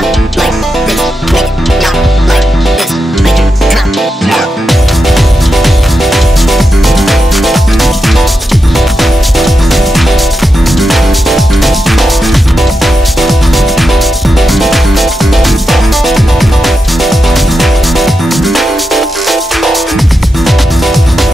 like